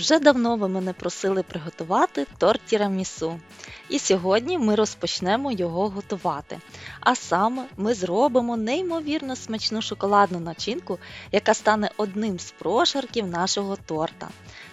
Вже давно ви мене просили приготувати торт тірамісу. І сьогодні ми розпочнемо його готувати. А саме ми зробимо неймовірно смачну шоколадну начинку, яка стане одним з прошарків нашого торта.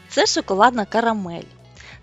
Це шоколадна карамель.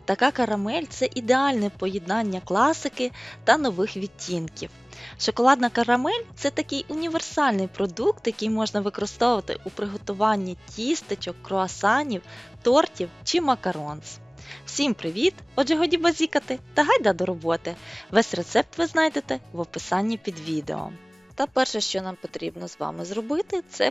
Така карамель це ідеальне поєднання класики та нових відтінків. Шоколадна карамель це такий універсальний продукт, який можна використовувати у приготуванні тістечок, круасанів, тортів чи макаронс. Всім привіт! Отже, годі базікати та гайда до роботи. Весь рецепт ви знайдете в описанні під відео. Та перше, що нам потрібно з вами зробити, це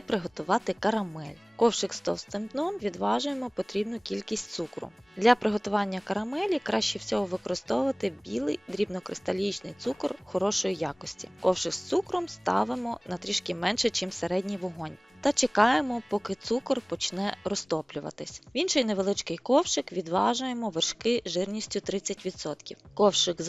приготувати карамель. Ковшик з товстим дном відважуємо потрібну кількість цукру. Для приготування карамелі краще всього використовувати білий дрібнокристалічний цукор хорошої якості. Ковшик з цукром ставимо на трішки менше, ніж середній вогонь. Та чекаємо, поки цукор почне розтоплюватись. В інший невеличкий ковшик відважуємо вершки жирністю 30%. Ковшик з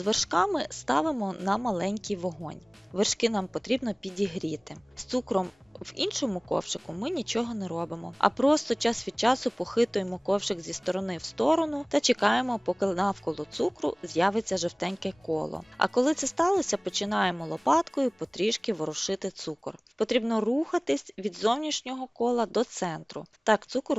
вершками ставимо на маленький вогонь. Вершки нам потрібно підігріти. З цукром в іншому ковшику ми нічого не робимо, а просто час від часу похитуємо ковшик зі сторони в сторону та чекаємо, поки навколо цукру з'явиться жовтеньке коло. А коли це сталося, починаємо лопаткою потрішки ворушити цукор. Потрібно рухатись від зовнішнього кола до центру. Так цукор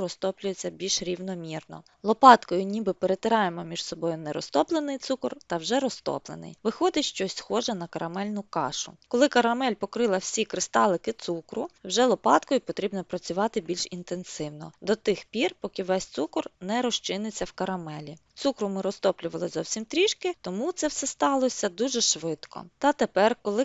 розтоплюється більш рівномірно. Лопаткою ніби перетираємо між собою нерозтоплений цукор та вже розтоплений. Виходить щось схоже на карамельну кашу. Коли карамель покрила всі кристалики цукру, вже лопаткою потрібно працювати більш інтенсивно, до тих пір, поки весь цукор не розчиниться в карамелі. Цукру ми розтоплювали зовсім трішки, тому це все сталося дуже швидко. Та тепер, коли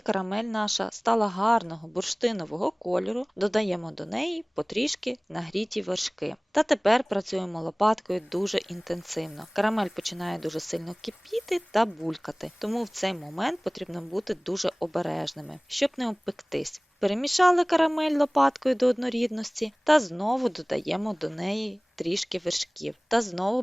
карамель наша стала гарного бурштинового кольору, додаємо до неї потрішки нагріті вершки. Та тепер працюємо лопаткою дуже інтенсивно. Карамель починає дуже сильно кипіти та булькати, тому в цей момент потрібно бути дуже обережними, щоб не обпектись. Перемішали карамель лопаткою до однорідності та знову додаємо до неї трішки вершків та знову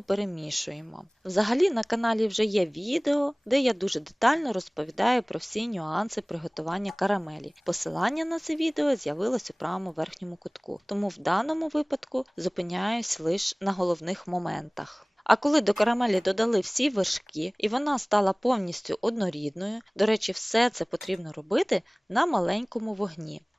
перемішуємо. Взагалі на каналі вже є відео, де я дуже детально розповідаю про всі нюанси приготування карамелі. Посилання на це відео з'явилось у правому верхньому кутку, тому в даному випадку зупиняюсь лише на головних моментах. А коли до карамелі додали всі вершки і вона стала повністю однорідною, до речі, все це потрібно робити на маленькому вогні.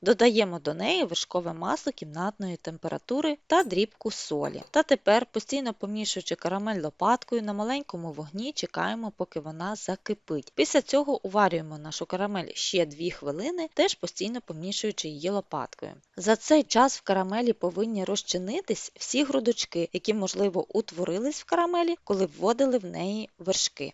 Додаємо до неї вершкове масло кімнатної температури та дрібку солі. Та тепер, постійно помішуючи карамель лопаткою на маленькому вогні, чекаємо, поки вона закипить. Після цього уварюємо нашу карамель ще 2 хвилини, теж постійно помішуючи її лопаткою. За цей час в карамелі повинні розчинитись всі грудочки, які, можливо, утворились в карамелі, коли вводили в неї вершки.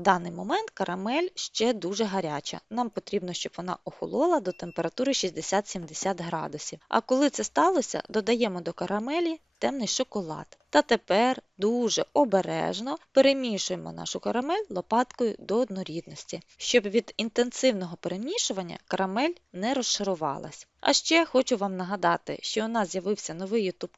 В даний момент карамель ще дуже гаряча. Нам потрібно, щоб вона охолола до температури 60-70 градусів. А коли це сталося, додаємо до карамелі темний шоколад. Та тепер дуже обережно перемішуємо нашу карамель лопаткою до однорідності, щоб від інтенсивного перемішування карамель не розшарувалась. А ще хочу вам нагадати, що у нас з'явився новий YouTube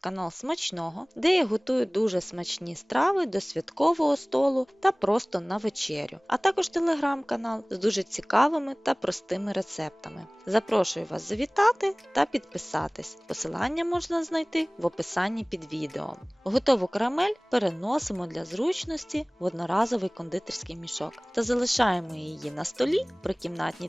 канал смачного, де я готую дуже смачні страви до святкового столу та просто на вечерю, а також телеграм-канал з дуже цікавими та простими рецептами. Запрошую вас завітати та підписатись. Посилання можна знайти в описанні під відео. Готову карамель переносимо для зручності в одноразовий кондитерський мішок та залишаємо її на столі при кімнатній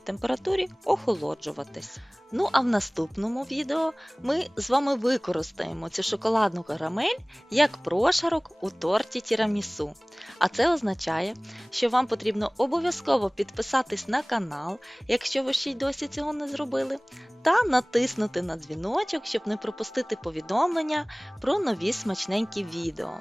температурі охолоджуватись. Ну а в наступному відео ми з вами використаємо цю шоколадну карамель як прошарок у торті тірамісу. А це означає, що вам потрібно обов'язково підписатись на канал, якщо ви ще й досі цього не зробили, та натиснути на дзвіночок, щоб не пропустити повідомлення про нові смачненькі відео.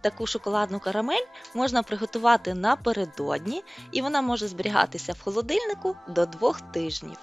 Таку шоколадну карамель можна приготувати напередодні, і вона може зберігатися в холодильнику до двох тижнів.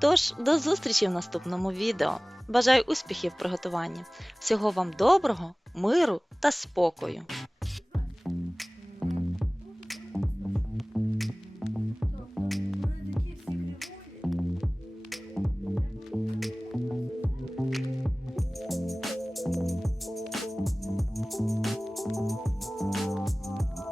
Тож, до зустрічі в наступному відео. Бажаю успіхів в приготуванні. Всього вам доброго, миру та спокою!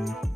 Bye.